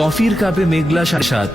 কফির কাপে মেঘলা সাত,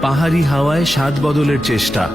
পাহাড়ি হাওয়ায় স্বাদ বদলের চেষ্টা।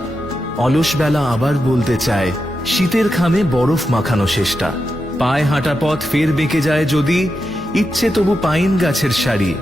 অলস বেলা আবার বলতে চায়, শীতের খামে বরফ মাখানো শেষটা। পায়ে হাঁটা পথ ফের বেঁকে যায় যদি, ইচ্ছে তবু পাইন গাছের সারি।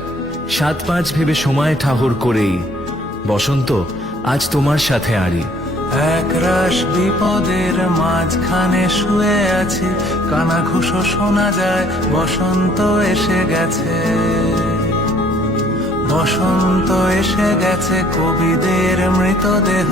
সাত পাঁচ ভেবে সময় ঠাহর করেই। বসন্ত, আজ তোমার সাথে আড়ি এক একরাশ বিপদের মাঝখানে শুয়ে আছি, কানা ঘুষো শোনা যায়, বসন্ত এসে গেছে। বসন্ত এসে গেছে কবিদের মৃতদেহ।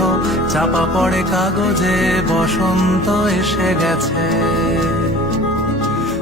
চাপা পড়ে কাগজে বসন্ত এসে গেছে।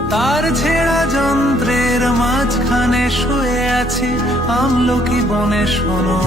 তার ছেঁড়া যন্ত্রের মাঝখানে শুয়ে আছি, আমলকি বনে শোনো।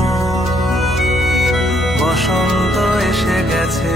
বসন্ত এসে গেছে।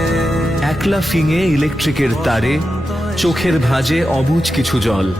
একলা ফিঙে ইলেকট্রিকের তারে, চোখের ভাজে অবুজ কিছু জল।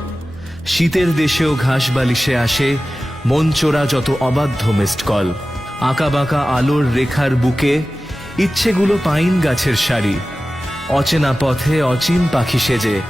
শীতের দেশেও ঘাস বালিশে আসে মন চোরা যত অবাধ্য মিসড কল আঁকা বাঁকা আলোর রেখার বুকে ইচ্ছেগুলো পাইন গাছের সারি। অচেনা পথে অচিন পাখি সেজে।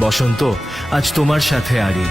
বসন্ত, আজ তোমার সাথে আরি।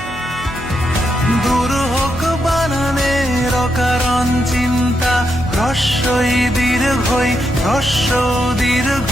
দূর হোক বানানের অকারণ চিন্তা হ্রস্বই দীর্ঘই হ্রস্ব দীর্ঘ।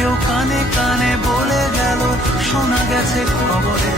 কেউ কানে কানে বলে গেল, শোনা গেছে খবরে।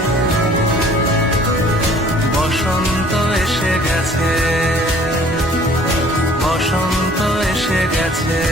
বসন্ত এসে গেছে। বসন্ত এসে গেছে।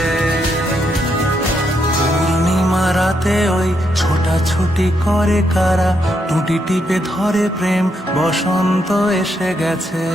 পূর্ণিমা রাতে ওই ছোটাছুটি করে কারা? টুটি টিপে ধরে প্রেম, বসন্ত এসে গেছে।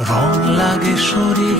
রং লাগে শরীরের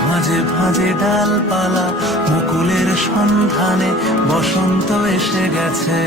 ভাঁজে ভাঁজে ডালপালা মুকুলের সন্ধানে বসন্ত এসে গেছে।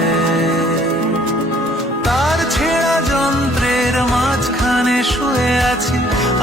তার ছেঁড়া যন্ত্রের মাঝখানে শুয়ে আছি,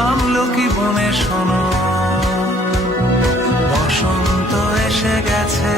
আমলকি বনে শোনো। বসন্ত এসে গেছে,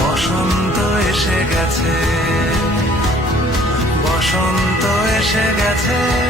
বসন্ত এসে গেছে, বসন্ত এসে গেছে।